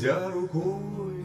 скользя рукой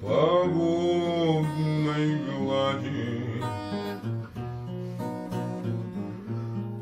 по водной глади.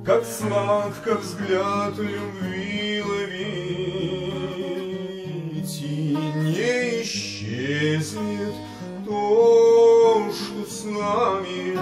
Как сладко взгляд любви ловить, И не исчезнет то, что с нами.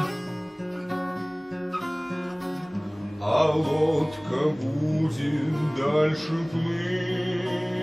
А лодка будет дальше плыть,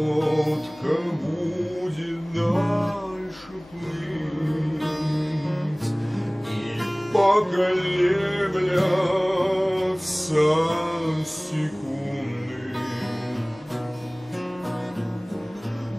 Лодка будет дальше плыть, И поколеблятся секунды,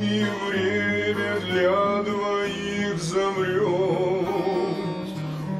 И время для двоих замрет.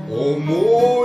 О мой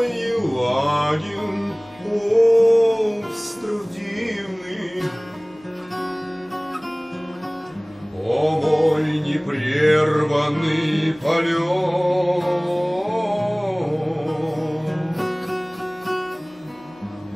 непрерванный полет,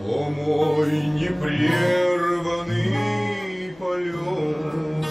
О мой непрерванный полет,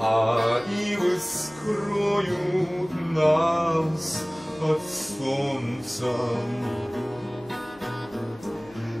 А ивы скроют нас от солнца.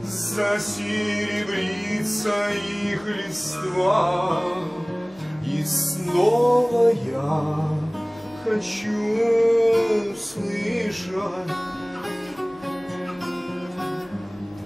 Засеребрится их листва, И снова я хочу слышать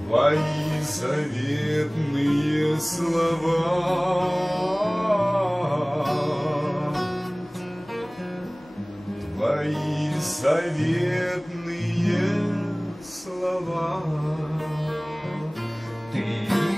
Твои заветные слова. Твои заветные слова. Ты,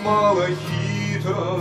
Малахита,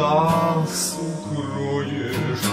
нас укроешь.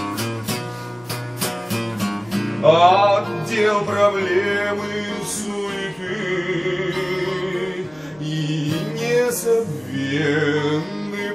Отдел проблемы суеты И незабвенный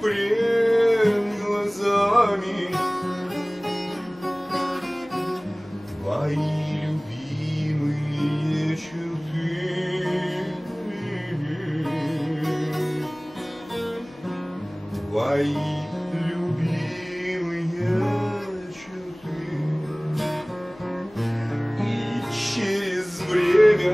пред глазами. Твои любимые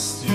вместе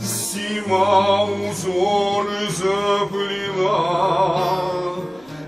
Зима узоры заплела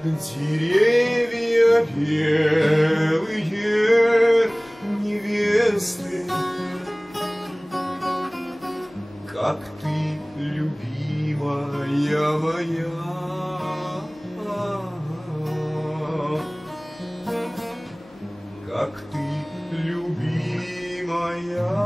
Деревья белые невесты. Как ты, любимая моя. Как ты, любимая yeah.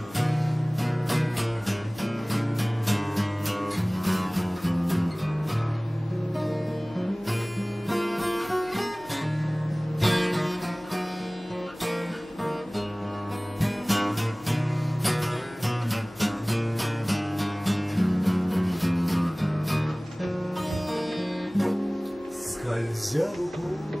скользя рукой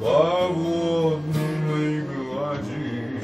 по водной глади.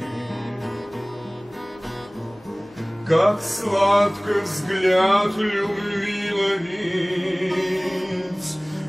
Как сладко взгляд любви ловить,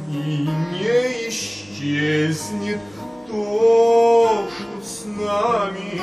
И не исчезнет то, что с нами.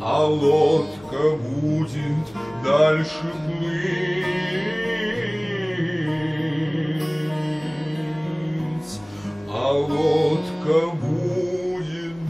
А лодка будет дальше плыть,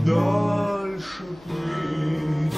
дальше плыть.